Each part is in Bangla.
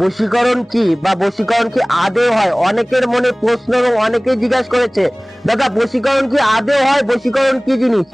বশীকরণ কি বা বশীকরণ কি আদেও হয়? অনেকের মনে প্রশ্ন এবং অনেকেই জিজ্ঞাসা করেছে। দাদা, বশীকরণ কি আদেও হয়? বশীকরণ কি জিনিস?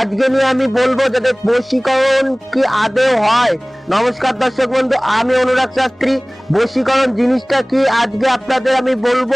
আজকে নিয়ে আমি বলব যাতে বশীকরণ কি আদেও হয়। নমস্কার দর্শক বন্ধু, আমি অনুরাগ শাস্ত্রী। বশীকরণ জিনিসটা কি? আজকে আপনাদের আমি বলব।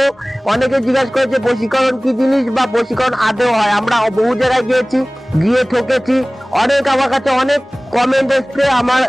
অনেকে জিজ্ঞাসা করেছে, বশীকরণ কি জিনিস বা বশীকরণ আদেও হয়? আমরা বহু জায়গায় গিয়েছি, গিয়ে ঠকেছি। অনেক আমার কাছে অনেক কমেন্ট এসছে, আমার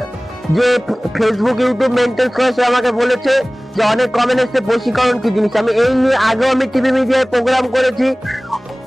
যে ফেসবুক ইউটিউব মেনটেন করে সে আমাকে বলেছে যে অনেক কমেন্ট এসছে বশীকরণ কি জিনিস। আমি এই নিয়ে আগেও আমি টিভি মিডিয়ায় প্রোগ্রাম করেছি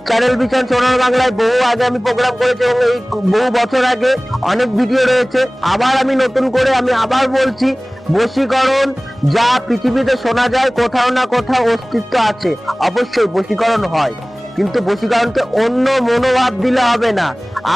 চ্যানেল বিশন সোনার বাংলায় বহু আগে আমি প্রোগ্রাম করেছি এবং এই বহু বছর আগে অনেক ভিডিও রয়েছে। আবার আমি নতুন করে আমি আবার বলছি, বশীকরণ যা পৃথিবীতে শোনা যায়, কোথাও না কোথাও অস্তিত্ব আছে। অবশ্যই বশীকরণ হয়। কিন্তু বশীকরণকে অন্য মনোভাব দিলে হবে না।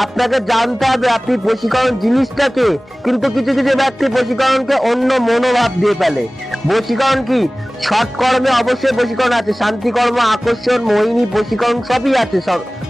আপনাকে জানতে হবে আপনি বশীকরণ জিনিসটাকে কিন্তু কিছু কিছু ব্যক্তি বশীকরণকে অন্য মনোভাব দিয়ে ফেলে। বশীকরণ কি? সৎকর্মে অবশ্যই বশীকরণ আছে। শান্তিকর্ম আকর্ষণ, মোহিনী, বশীকরণ সবই আছে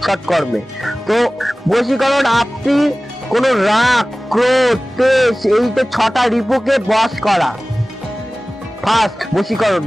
সৎকর্মে তো বশীকরণ, আপনি কোন রাগ, ক্রোধ, তেজ এইটা ছটা রিপুকে বশ করা। ফার্স্ট বশীকরণ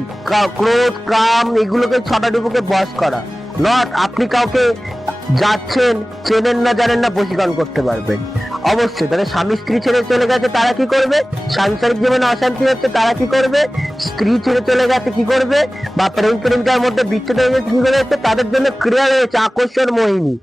ক্রোধ, কাম, এগুলোকে ছটা রিপুকে বশ করা। নট, আপনি কাউকে যাচ্ছেন, চেনেন না, জানেন না, বশীকরণ করতে পারবেন। অবশ্যই, তাহলে স্বামী স্ত্রী ছেড়ে চলে গেছে, তারা কি করবে? সাংসারিক জীবনে অশান্তি হচ্ছে, তারা কি করবে? স্ত্রী ছেড়ে চলে গেছে, কি করবে? বা প্রেম প্রেমিকার মধ্যে বিচ্ছেদ হয়ে গেছে, কি করে যাচ্ছে তাদের জন্য ক্রিয়া রয়েছে, আকর্ষণ মোহিনী।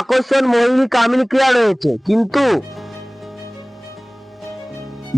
আকর্ষণ মোহিনী, কামিনী ক্রিয়া রয়েছে, কিন্তু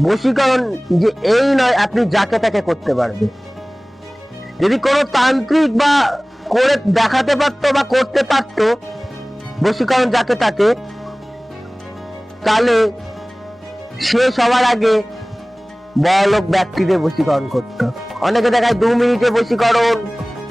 বশীকরণ যে এই নয়, আপনি যাকে তাকে করতে পারবে যদি কোনো তান্ত্রিক বা করে দেখাতে পারতো বা করতে পারতো, বশীকরণ যাকে তাকে, তাহলে সে সবার আগে বড়লোক ব্যক্তিদের বশীকরণ করত। অনেকে দেখায় দু মিনিটে বশীকরণ,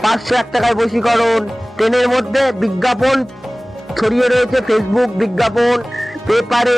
পাঁচশো এক টাকায় বশীকরণ, ট্রেনের মধ্যে বিজ্ঞাপন ছড়িয়ে রয়েছে ফেসবুক বিজ্ঞাপন পেপারে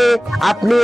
আপনি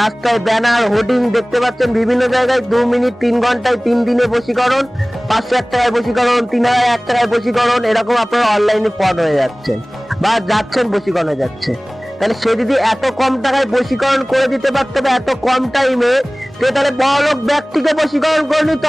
রাস্তায় ব্যানার, হোর্ডিং দেখতে পাচ্ছেন, বিভিন্ন জায়গায় দু মিনিট, তিন ঘন্টায়, তিন দিনে বশীকরণ, পাঁচশো এক টাকায় বশীকরণ, তিন হাজার এক টাকায় বশীকরণ, এরকম আপনারা অনলাইনে পদ হয়ে যাচ্ছেন বা যাচ্ছেন, বশীকরণে যাচ্ছে তাহলে সে যদি এত কম টাকায় বশীকরণ করে দিতে পারতো বা এত কম টাইমে সে তাহলে বড়লোক ব্যক্তিকে বশীকরণ করে নিত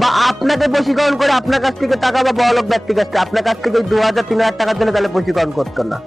বা আপনাকে বশীকরণ করে আপনার কাছ থেকে টাকা বা বড়লোক ব্যক্তির কাছ থেকে, আপনার কাছ থেকে দু হাজার, তিন হাজার টাকার জন্য তাহলে বশীকরণ করতো না।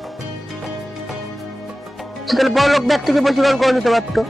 তাহলে বড়লোক ব্যক্তিকে বশীকরণ করে নিতে পারতো?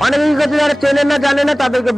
অনেকে কি করছে যারা চেনেন না না তাদেরকে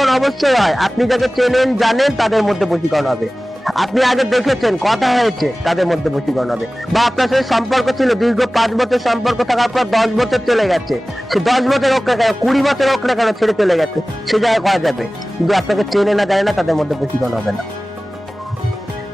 অবশ্যই হয়। আপনি যাকে চেনেন, জানেন, তাদের মধ্যে হবে। আপনি আগে দেখেছেন, কথা হয়েছে, তাদের মধ্যে বশীকরণ হবে। বা আপনার সাথে সম্পর্ক ছিল, দীর্ঘ পাঁচ বছর সম্পর্ক থাকার পর দশ বছর চলে গেছে। সে দশ বছর হোক না কেন, কুড়ি বছর হোক না কেন ছেড়ে চলে গেছে। সে জায়গায় করা যাবে। কিন্তু আপনাকে চেনে না, জানে না, তাদের মধ্যে বশীকরণ হবে না।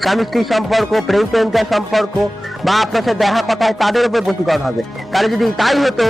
স্বামী স্ত্রী সম্পর্ক প্রেম প্রেমিকার সম্পর্ক বা আপনার সাথে দেখা কথা হয়, তাদের উপর বশীকরণ হবে। তাহলে যদি তাই হতো,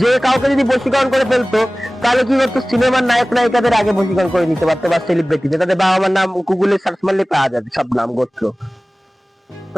যে কাউকে যদি বশীকরণ করে ফেলতো, তাহলে কি করতো সিনেমার নায়ক নায়িকাদের আগে বশীকরণ করে নিতে পারতো, বা সেলিব্রিটিদের তাদের বাবা মার নাম গুগলে সার্চ মারলে পাওয়া যাবে, সব নাম গোত্র।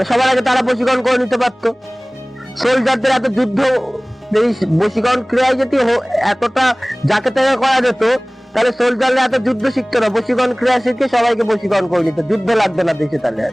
সবার আগে তারা বশীকরণ করে নিতে পারতো। সোলজারদের এত যুদ্ধ যদি বশীকরণ ক্রিয়ায় যদি এতটা যাকে তাকে করা যেত, তাহলে সোলজাররা এত যুদ্ধ শিখতো না। বশীকরণ ক্রিয়া শিখে সবাইকে বশীকরণ করে নিত। যুদ্ধ লাগবে না দেশে তাহলে।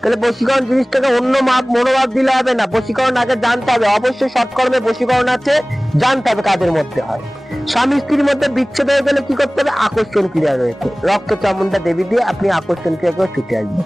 তাহলে বশীকরণ জিনিসটাকে অন্য মাপ, মনোভাব দিলে হবে না। বশীকরণ আগে জানতে হবে। অবশ্যই সৎকর্মে বশীকরণ আছে, জানতে হবে কাদের মধ্যে হয়। স্বামী স্ত্রীর মধ্যে বিচ্ছেদ হয়ে গেলে কি করতে হবে? আকর্ষণ ক্রিয়া রয়েছে। রক্ত চামুন্ডা দেবী দিয়ে আপনি আকর্ষণ ক্রিয়া করে ছুটে আসবেন।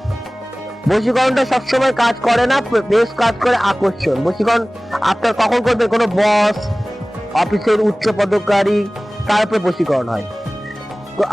বশীকরণটা সবসময় কাজ করে না, বেশ কাজ করে আকর্ষণ। বশীকরণ আপনার কখন করবে কোনো বস অফিসের উচ্চ পদকারী, তার উপরে বশীকরণ হয়।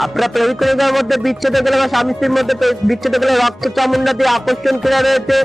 আপনার প্রেমিক প্রেমিকার মধ্যে বিচ্ছেদ গেলে বা স্বামী স্ত্রীর মধ্যে বিচ্ছেদ গেলে রক্ত চামুন্ডা দিয়ে আকর্ষণ ক্রিয়া রয়েছে।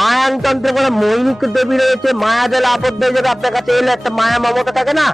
মায়ানতন্ত্র করে মৈনিক দেবী রয়েছে, মায়া জলে আবদ্ধ হয়ে যাবে। আপনার কাছে এলে একটা মায়া মমতা থাকে না?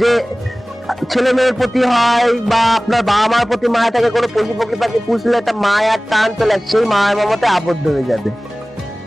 যে ছেলে মেয়ের প্রতি হয় বা আপনার বাবা মার প্রতি মায়া থাকে, কোনো পশু পক্ষী পাখি পুষলে একটা মায়ার টান চলে সেই মায়া মমতায় আবদ্ধ হয়ে যাবে।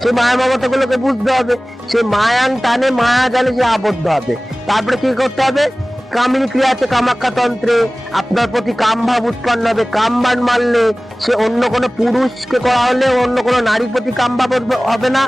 সেই মায়া মমতা গুলোকে বুঝতে হবে। সেই মায়ান টানে মায়া জালে যে আবদ্ধ হবে, তারপরে কি করতে হবে? কামিনী ক্রিয়া আছে কামাখ্যা তন্ত্রে আপনার প্রতি কাম ভাব উৎপন্ন হবে। কামবান মারলে সে অন্য কোনো পুরুষকে করা হলে অন্য কোনো নারীর প্রতি কাম ভাব হবে না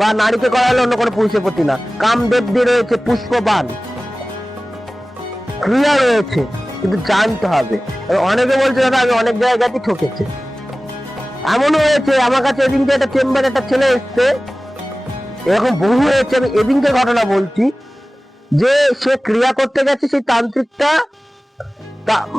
বা নারীকে করা হলে অন্য কোনো পুরুষের প্রতি না। কামদেব দিয়ে রয়েছে পুষ্পবান। ক্রিয়া রয়েছে, কিন্তু জানতে হবে। অনেকে বলছে, দাদা, আমি অনেক জায়গায় গেছি ঠকেছে। এমনও হয়েছে, আমার কাছে এদিনকে একটা চেম্বারে একটা ছেলে এসছে। এরকম বহু হয়েছে, আমি এদিনকে ঘটনা বলছি। যে সে ক্রিয়া করতে গেছে সেই তান্ত্রিকটা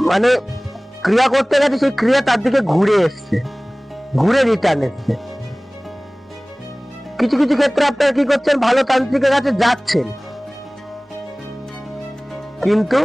মানে ক্রিয়া করতে গেছে সেই ক্রিয়া তার দিকে ঘুরে এসছে, ঘুরে রিটার্ন এসছে। কিছু কিছু ক্ষেত্রে আপনারা কি করছেন? ভালো তান্ত্রিকের কাছে যাচ্ছেন। কিন্তু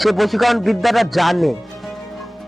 সে বশীকরণ বিদ্যাটা জানে,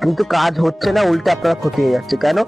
কিন্তু কাজ হচ্ছে না, উল্টে আপনারা ক্ষতি হয়ে যাচ্ছে। কেন?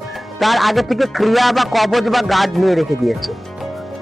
তার আগে থেকে ক্রিয়া বা কবজ বা গার্ড নিয়ে রেখে দিয়েছে।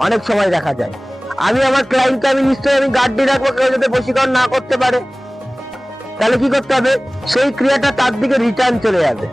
অনেক সময় দেখা যায়। আমি আমার ক্লায়েন্টকে আমি নিশ্চয়ই আমি গার্ড দিয়ে রাখব, কেউ যাতে বশীকরণ না করতে পারে। তাহলে কি করতে হবে? সেই ক্রিয়াটা তার দিকে রিটার্ন চলে যাবে।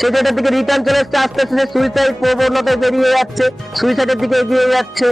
সেটার দিকে রিটার্ন চলে আসছে, আস্তে আস্তে সুইসাইড প্রবণতায় বেরিয়ে যাচ্ছে সুইসাইডের দিকে এগিয়ে যাচ্ছে।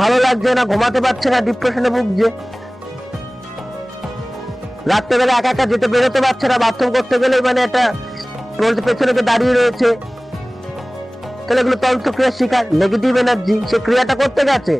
ভালো লাগছে না, ঘুমাতে পারছে না ডিপ্রেশনে ভুগছে। রাত্রেবেলা একা একা যেতে বেরোতে পারছে না বাথরুম করতে গেলে মানে একটা পেছনে দাঁড়িয়ে রয়েছে। তাহলে এগুলো তন্ত্রক্রিয়ার শিকার। নেগেটিভ এনার্জি সে ক্রিয়াটা করতে গেছে।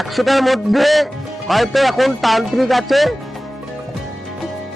একশোটার মধ্যে হয়তো এখন তান্ত্রিক আছে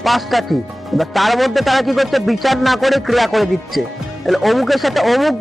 পাঁচটা ঠিক। এবার তার মধ্যে তারা কি করছে? বিচার না করে ক্রিয়া করে দিচ্ছে। তাহলে অমুকের সাথে অমুক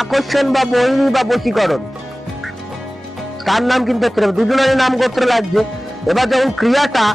আকর্ষণ বা বহিনী বা বশীকরণ। তার নাম কিন্তু হচ্ছে না, দুজনেরই নাম গোত্র লাগছে। এবার যখন ক্রিয়াটা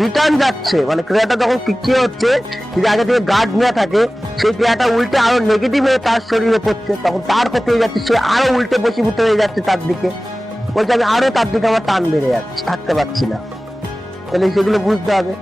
রিটার্ন যাচ্ছে মানে ক্রিয়াটা যখন কি কি হচ্ছে? যদি আগে থেকে গার্ড নেওয়া থাকে, সেই ক্রিয়াটা উল্টে আরও নেগেটিভ হয়ে তার শরীরে পড়ছে। তখন তার ক্ষতি হয়ে যাচ্ছে, সে আরও উল্টে বসীভূত হয়ে যাচ্ছে তার দিকে। বলছে, আমি আরও তার দিকে আমার টান বেড়ে যাচ্ছে, থাকতে পারছি না। তাহলে সেগুলো বুঝতে হবে।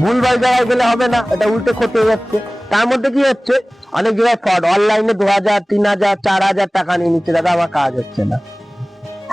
ভুলভাল জায়গায় গেলে হবে না, এটা উল্টে ক্ষতি হয়ে যাচ্ছে। তার মধ্যে কি হচ্ছে? অনেক জায়গায় ফ্রড অনলাইনে দু হাজার, তিন হাজার, চার হাজার টাকা নিয়ে নিচ্ছে, দাদা, আমার কাজ হচ্ছে না।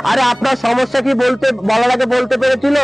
আরে আপনার সমস্যা কি বলতে, বলার আগে বলতে পেরেছিল?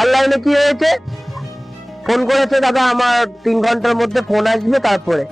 অনলাইনে কি হয়েছে? ফোন করেছে দাদা, আমার তিন ঘণ্টার মধ্যে ফোন আসবে তারপরে।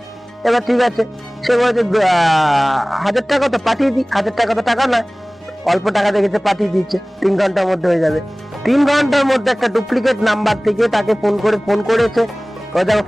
এবার ঠিক আছে, সে বলেছে হাজার টাকা তো পাঠিয়ে দিই হাজার টাকা তো টাকা নয়, অল্প টাকা দেখেছে, পাঠিয়ে দিচ্ছে তিন ঘণ্টার মধ্যে হয়ে যাবে। তিন ঘণ্টার মধ্যে একটা ডুপ্লিকেট নাম্বার থেকে তাকে ফোন করে, ফোন করেছে।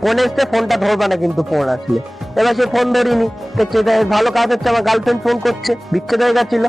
ফোন এসছে ফোনটা ধরবে না কিন্তু ফোন আসলে। এবার সে ফোন ধরিনি। দেখছে ভালো কাজ হচ্ছে, আমার গার্লফ্রেন্ড ফোন করছে, বিচ্ছেদ হয়ে গেছিল।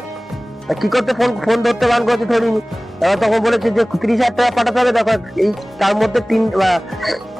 কি করতে ফোন ফোন ধরতে বান করছে ধরিনি। এবার তখন বলেছে যে তিরিশ হাজার টাকা পাঠাতে হবে, দেখো, এই তার মধ্যে তিন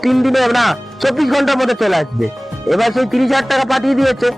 তিন দিনে না চব্বিশ ঘণ্টার মধ্যে চলে আসবে। এবার সেই তিরিশ হাজার টাকা পাঠিয়ে দিয়েছে।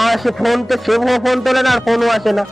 আর সে ফোন তো, সে ফোন তোলে না, আর ফোনও আসে না।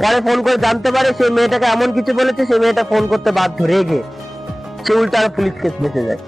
পরে ফোন করে জানতে পারে সেই মেয়েটাকে এমন কিছু বলেছে সেই মেয়েটা ফোন করতে বাধ্য, রেগে। সে উল্টা আরও পুলিশ কেস বেঁচে যায়।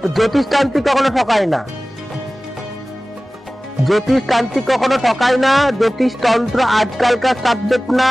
তো জ্যোতিষ তান্ত্রিক কখনো ঠকায় না। জ্যোতিষ তান্ত্রিক কখনো ঠকায় না, জ্যোতিষ তন্ত্র আজকালকার সাবজেক্ট না।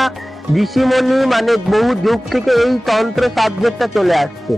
ঋষিমণি মানে বহু যুগ থেকে এই তন্ত্র সাবজেক্টটা চলে আসছে।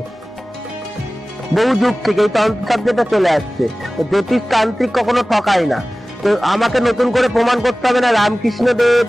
বহু যুগ থেকে এই তন্ত্র সাবজেক্টটা চলে আসছে। তো জ্যোতিষ তান্ত্রিক কখনো ঠকায় না। তো আমাকে নতুন করে প্রমাণ করতে হবে না, রামকৃষ্ণ দেব,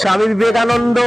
স্বামী বিবেকানন্দ,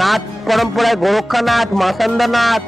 নাথ পরম্পরায় গোরক্ষানাথ মাসান্দানাথ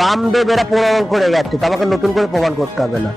বামদেব এরা প্রমাণ করে গেছে। তো আমাকে নতুন করে প্রমাণ করতে হবে না।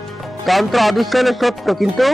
তন্ত্র অদৃশ্য সত্য, কিন্তু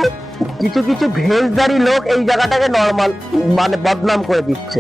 কিছু কিছু ভেজদারি লোক এই জায়গাটাকে নর্মাল মানে বদনাম করে দিচ্ছে।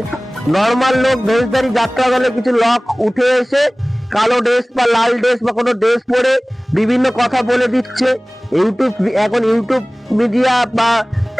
নর্মাল লোক ভেজদারি যাত্রা দলে কিছু লোক উঠে এসে কালো ড্রেস বা লাল ড্রেস বা কোনো ড্রেস পরে বিভিন্ন কথা বলে দিচ্ছে। ইউটিউব এখন ইউটিউব মিডিয়া বা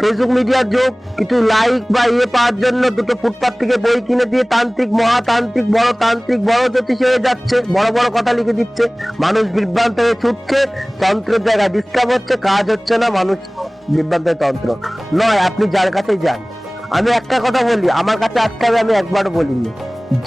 ফেসবুক মিডিয়ার যুগ, কিছু লাইক বা ইয়ে পাওয়ার জন্য দুটো ফুটপাত থেকে বই কিনে দিয়ে তান্ত্রিক, মহাতান্ত্রিক, বড় তান্ত্রিক, বড় জ্যোতিষ হয়ে যাচ্ছে, বড় বড় কথা লিখে দিচ্ছে, মানুষ বিভ্রান্ত হয়ে ছুটছে তন্ত্রের জায়গায় ডিস্টার্ব হচ্ছে, কাজ হচ্ছে না, মানুষ বিভ্রান্ত তন্ত্র। নয়, আপনি যার কাছেই যান। আমি একটা কথা বলি, আমার কাছে আজকে আমি একবারও বলিনি।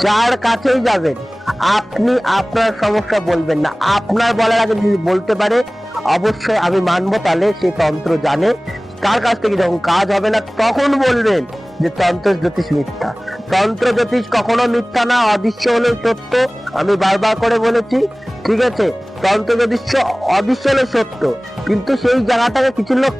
যার কাছেই যাবেন, আপনি আপনার সমস্যা বলবেন না। আপনার বলার আগে যদি বলতে পারে অবশ্যই আমি মানবো তাহলে সে তন্ত্র জানে। তার কাছ থেকে যখন কাজ হবে না, তখন বলবেন যে তন্ত্র জ্যোতিষ মিথ্যা। তন্ত্র জ্যোতিষ কখনো মিথ্যা না, অদৃশ্য হলেও সত্য। আমি বারবার করে বলেছি, ঠিক আছে, তন্ত্র জ্যোতিষ অদৃশ্য হলে সত্য। কিন্তু সেই জায়গাটাকে কিছু লোক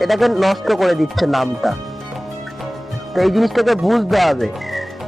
এটাকে নষ্ট করে দিচ্ছে নামটা। তো এই জিনিসটাকে বুঝতে হবে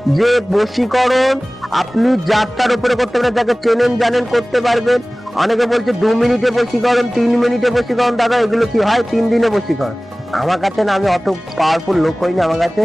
যে বশীকরণ আপনি যাত্রার উপরে করতে পারেন যাকে চেনেন জানেন করতে পারবেন। অনেকে বলছে দু মিনিটে বশীকরণ, তিন মিনিটে বশীকরণ। দাদা, এগুলো কি হয়? তিন দিনে বশীকরণ। আমার কাছে না, আমি অত পাওয়ারফুল লোক হইনি। আমার কাছে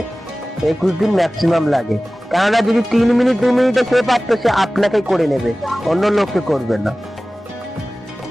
একুশ দিন ম্যাক্সিমাম লাগে। কেননা যদি তিন মিনিট, দু মিনিটে সে পারতো, সে আপনাকে করে নেবে। অন্য লোককে করবে না।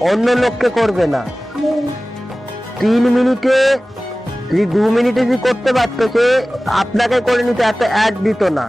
অন্য লোককে করবে না। তিন মিনিটে যদি দু মিনিটে যদি করতে পারতো সে আপনাকে করে নিতে, এত অ্যাড দিত না।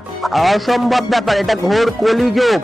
অসম্ভব ব্যাপার, এটা ঘোর কলিযুগ।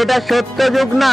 এটা সত্য যুগ না,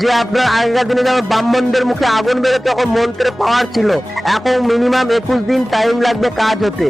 যে আপনার আগেকার দিনে যেমন ব্রাহ্মণদের মুখে আগুন বেরোতে, তখন মন্ত্রের পাওয়ার ছিল। এখন মিনিমাম একুশ দিন টাইম লাগবে কাজ হতে।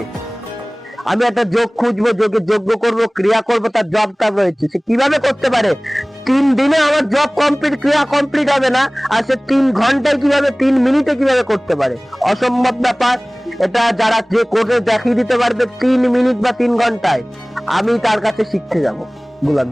আমি একটা যোগ খুঁজবো, যোগে যোগ্য করব, ক্রিয়া করব, তার জব কাজ রয়েছে। সে কীভাবে করতে পারে? তিন দিনে আমার জব কমপ্লিট ক্রিয়া কমপ্লিট হবে না, আর সে তিন ঘন্টায় কীভাবে, তিন মিনিটে কীভাবে করতে পারে? অসম্ভব ব্যাপার। এটা যারা যে কোর্টে দেখিয়ে দিতে পারবে তিন মিনিট বা তিন ঘন্টায়, আমি তার কাছে শিখতে যাব গোলাম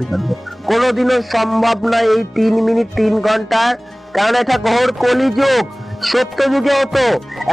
কোনোদিনও সম্ভব নয় এই তিন মিনিট, তিন ঘণ্টার কারণ এটা ঘোর কলিযুগ সত্য যুগে হতো।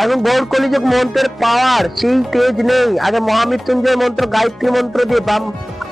এখন ঘোর কলিযুগ, মন্ত্রের পাওয়ার সেই তেজ নেই। আগে মহামৃত্যুঞ্জয় মন্ত্র, গায়ত্রী মন্ত্র দিয়ে বাম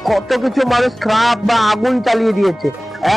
কত কিছু মানুষ খারাপ বা আগুন চালিয়ে দিয়েছে।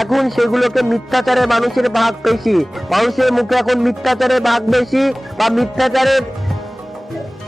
এখন সেগুলোকে মিথ্যাচারে মানুষের ভাগ বেশি। মানুষের মুখে এখন মিথ্যাচারের ভাগ বেশি বা মিথ্যাচারের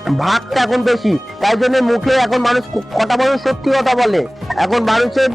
ভাগটা এখন বেশি। তাই জন্য মুখে এখন মানুষ কটা মানুষ সত্যি কথা বলে? এখন মানুষের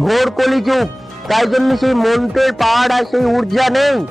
ঘোর কলিযুগ। তাই জন্য সেই মন্ত্রের পাওয়ার আর সেই ঊর্জা নেই।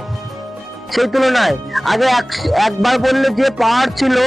সেই তুলনায়। আগে এক- একবার বললে যে পাওয়ার ছিল,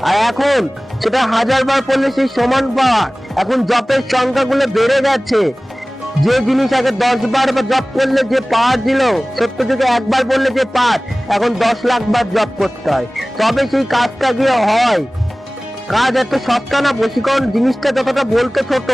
আর এখন সেটা হাজার বার পড়লে সেই সমান পাওয়ার এখন জপের সংখ্যাগুলো বেড়ে গেছে। যে জিনিস আগে দশ বার বা জপ করলে যে পাওয়ার দিল, সত্য যুগে একবার বললে যে পাঁচ এখন দশ লাখ বার জপ করতে হয়। তবে সেই কাজটা গিয়ে হয়। কাজ এত সস্তা না, বশীকরণ জিনিসটা যতটা বলতে ছোট,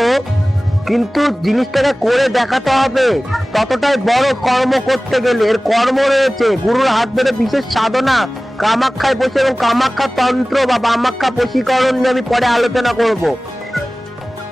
কিন্তু জিনিসটাকে করে দেখাতে হবে। ততটাই বড় কর্ম করতে গেলে, এর কর্ম রয়েছে। গুরুর হাত ধরে বিশেষ সাধনা কামাখ্যায় বসে এবং কামাখ্যা তন্ত্র বা কামাখ্যা বশীকরণ নিয়ে আমি পরে আলোচনা করব।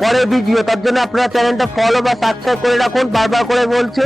পরের ভিডিও তার জন্য আপনারা চ্যানেলটা ফলো বা সাবস্ক্রাইব করে রাখুন, বারবার করে বলছি।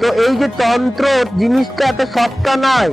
তো এই যে তন্ত্র, জিনিসটা এত সস্তা নয়।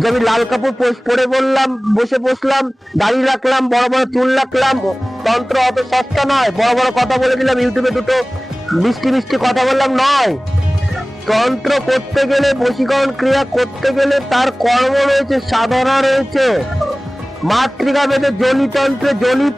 যে আমি লাল কাপড় পরে বললাম, বসে বসলাম, দাড়ি রাখলাম, বড় বড় চুল রাখলাম, তন্ত্র অত সস্তা নয়। বড় বড় কথা বলে দিলাম ইউটিউবে দুটো মিষ্টি মিষ্টি কথা বললাম, নয়। তন্ত্র করতে গেলে, বশীকরণ ক্রিয়া করতে গেলে তার কর্ম রয়েছে, সাধনা রয়েছে। মাতৃকা বেদে জনিতন্ত্রে জনি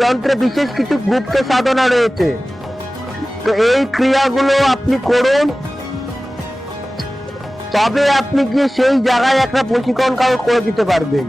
তন্ত্রে বিশেষ কিছু গুপ্ত সাধনা রয়েছে। তো এই ক্রিয়াগুলো আপনি করুন। তবে আপনি গিয়ে সেই জায়গায় একটা প্রশিক্ষণ কারও করে দিতে পারবেন।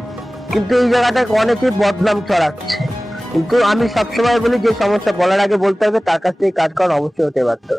কিন্তু এই জায়গাটা অনেকেই বদনাম ছড়াচ্ছে। কিন্তু আমি সবসময় বলি, যে সমস্যা বলার আগে বলতে হবে, তার কাছ থেকে কাজ করানো অবশ্যই হতে পারতো